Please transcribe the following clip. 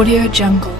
Audio Jungle.